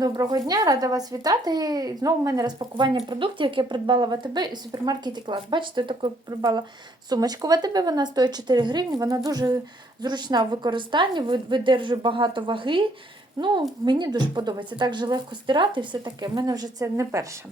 доброго дня, рада вас вітати. Знову в мене розпакування продуктів, які я придбала в АТБ і супермаркеті клас. Бачите, таку придбала сумочку в АТБ, вона стоїть 4 гривні, вона дуже зручна в використанні, ви- видержує багато ваги. Ну, мені дуже подобається. Так же легко стирати і все таке. У мене вже це не перше.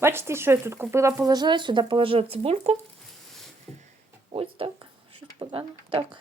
Бачите, що я тут купила, положила, сюди положила цибульку. Ось так. Щось погано. Так.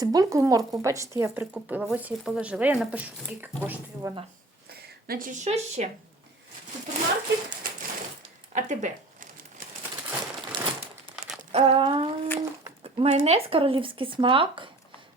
Цибульку і моркву, бачите, я прикупила. Ось її положила. Я напишу, скільки коштує вона. Значить, що ще? Супермаркет АТБ. Майонез королівський смак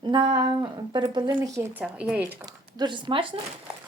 на перепелиних яйцях, яєчках. Дуже смачно.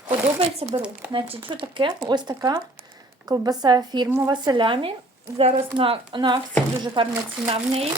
Подобається, беру. Значить, що таке? Ось така колбаса фірмова салямі. Зараз на, на акції дуже гарна ціна в неї.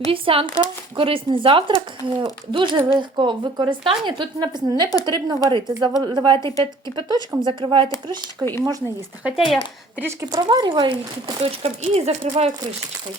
Вівсянка, корисний завтрак, е, дуже легко в використанні. Тут написано, не потрібно варити. Заливаєте п'ят- кипяточком, закриваєте кришечкою і можна їсти. Хоча я трішки проварюваю кипяточком і закриваю кришечкою.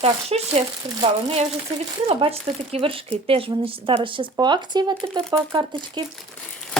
Так, що ще придбала? Ну, я вже це відкрила, бачите, такі вершки. Теж вони зараз ще по акції в по карточці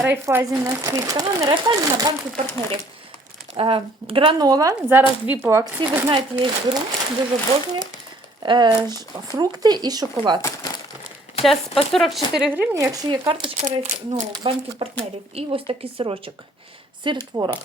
Райфайзена скидка. Ну, не Райфайзена, а банки партнерів. Е, гранола, зараз дві по акції. Ви знаєте, я їх беру, дуже обожнюю. Е, фрукти і шоколад. Зараз по 44 гривні, якщо є карточка ну, банків партнерів. І ось такий сирочок. Сир творог.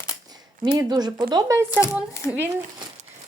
Мені дуже подобається він. він.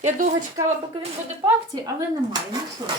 Я довго чекала, поки він буде по акції, але немає. Ну що ж.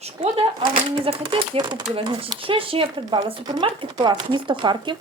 Шкода, але мені захотілося, я купила. Значить, що ще я придбала? Супермаркет Клас, місто Харків.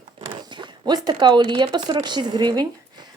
Ось така олія по 46 гривень.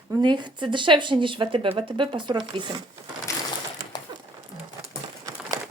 В них це дешевше, ніж в АТБ. В АТБ по 48.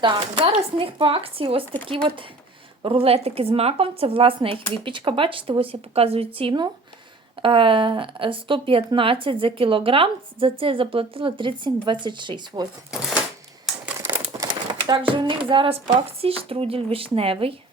Так, зараз в них по акції ось такі от рулетики з маком. Це власна їх випічка. Бачите, ось я показую ціну. Е, 115 за кілограм. За це я заплатила 37,26. Ось. Також у них зараз по акції штрудель вишневий.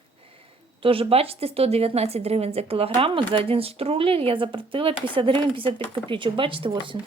Тож, бачите, 119 гривень за кілограм. За один штрудель я заплатила 50 гривень 55 копійочок. Бачите, ось він.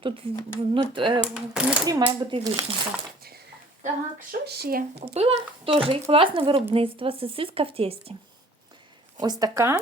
Тут е, внутрі має бути вишенька. Так, що ще? Купила теж їх власне виробництво, сосиска в тесті. Ось така.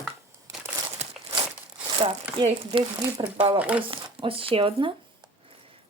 Так, я їх дві придбала. Ось, ось ще одна.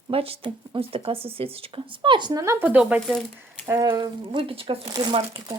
Бачите, ось така сосисочка. Смачно, нам подобається е, випічка супермаркета.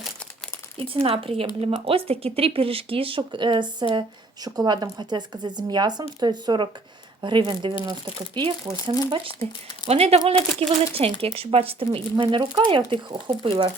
І ціна приємлема. Ось такі три пиріжки з, е, шоколадом, хотіла сказати, з м'ясом. Стоять 40 гривень 90 копійок. Ось вони, бачите. Вони доволі такі величенькі. Якщо бачите, в мене рука, я от їх охопила.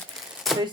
Тобто,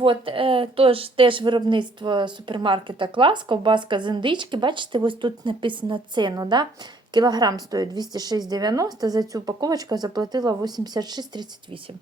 От, е, тож, теж виробництво супермаркета клас, ковбаска з індички. Бачите, ось тут написано ціну. Да? Кілограм стоїть 206,90. За цю упаковочку заплатила 86,38.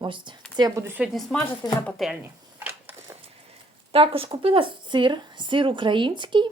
Ось. Це я буду сьогодні смажити на пательні. Також купила сир, сир український,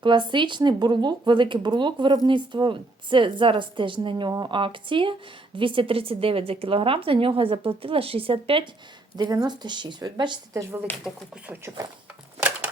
класичний бурлук, великий бурлук виробництво. Це зараз теж на нього акція. 239 за кілограм. За нього я заплатила 65,96. От бачите, теж великий такий кусочок.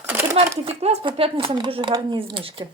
В супермаркеті клас по п'ятницям дуже гарні знижки.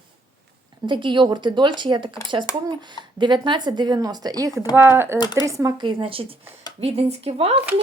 Такі йогурти Дольче, я так зараз пам'ятаю, 19,90. Їх два, е, три смаки. Значить, віденські вафлі,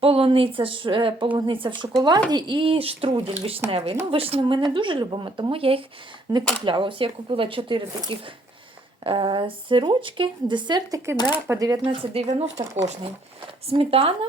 полуниця, е, полуниця в шоколаді і штрудель вишневий. Ну, вишню ми не дуже любимо, тому я їх не купляла. Ось я купила 4 таких е, сирочки, десертики да, по 19,90 кожний. Сметана.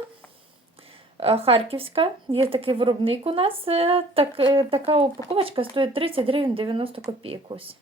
е, Харківська, є такий виробник у нас. е, Так, така упаковочка стоїть 30 гривень 90 копійок. Ось.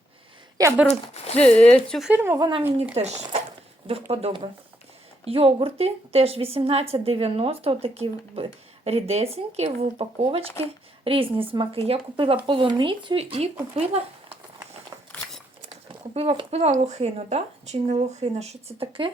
Я беру цю фірму, вона мені теж до вподоби. Йогурти теж 18,90, такі рідесенькі в упаковочці, різні смаки. Я купила полуницю і купила купила, купила лохину, да? чи не лохина? Що це таке?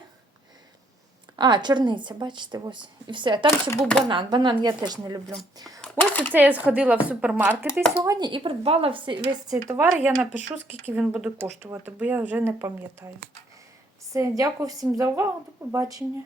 А, чорниця, бачите, ось. І все. Там ще був банан. Банан я теж не люблю. Ось оце я сходила в супермаркети сьогодні і придбала весь цей товар. Я напишу, скільки він буде коштувати, бо я вже не пам'ятаю. Все, дякую всім за увагу. До побачення.